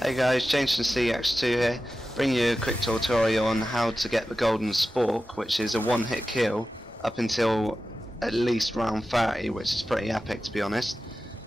Hey guys, James from CX2 here, bringing you a quick tutorial on how to get the golden spork, which is a one hit kill up until at least round 30, which is pretty epic to be honest.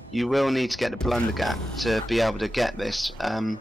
You will need to get the Blundergat to be able to get this, um,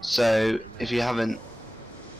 so if you haven't,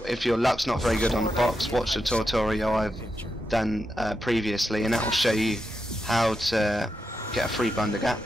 if your luck's not very good on the box, watch the tutorial I've done uh, previously and that will show you how to get a free Blundergat.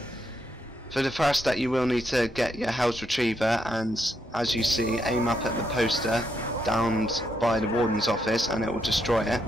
For the first step you will need to get your Hell's Retriever and as you see aim up at the poster down by the warden's office and it will destroy it.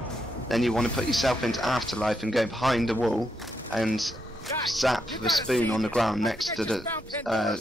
Then you want to put yourself into afterlife and go behind the wall and zap the spoon on the ground next to the uh,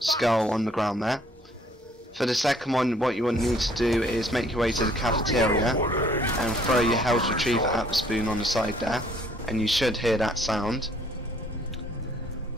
skull on the ground there. For the second one what you want need to do is make your way to the cafeteria and throw your Hell's Retriever at the spoon on the side there and you should hear that sound.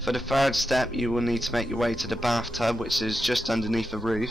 For the third step you will need to make your way to the bathtub which is just underneath the roof.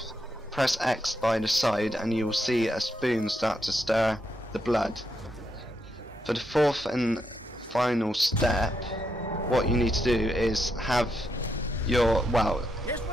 Press X by the side and you will see a spoon start to stir the blood. For the fourth and final step what you need to do is have your, well,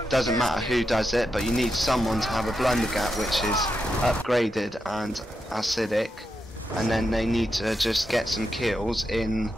doesn't matter who does it but you need someone to have a Blundergat which is upgraded and acidic and then they need to just get some kills in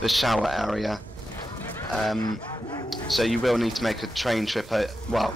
the shower area um, so you will need to make a train trip, well,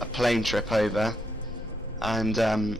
a plane trip over, and um,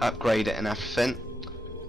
upgrade it and everything.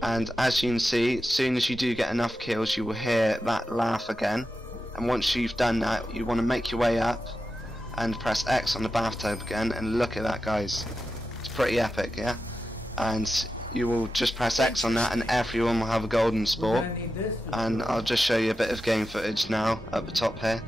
And as you can see, as soon as you do get enough kills, you will hear that laugh again. And once you've done that, you want to make your way up and press X on the bathtub again. And look at that, guys. It's pretty epic, yeah. And you will just press X on that and everyone will have a golden spork and I'll just show you a bit of game footage now at the top here.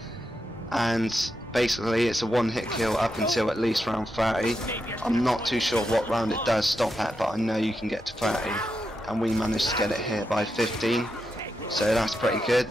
And basically it's a one hit kill up until at least round 30 I'm not too sure what round it does stop at but I know you can get to 30 and we managed to get it here by 15 so that's pretty good.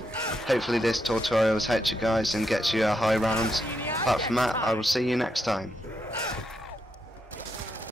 Hopefully this tutorial has helped you guys and gets you a high round. Apart from that I will see you next time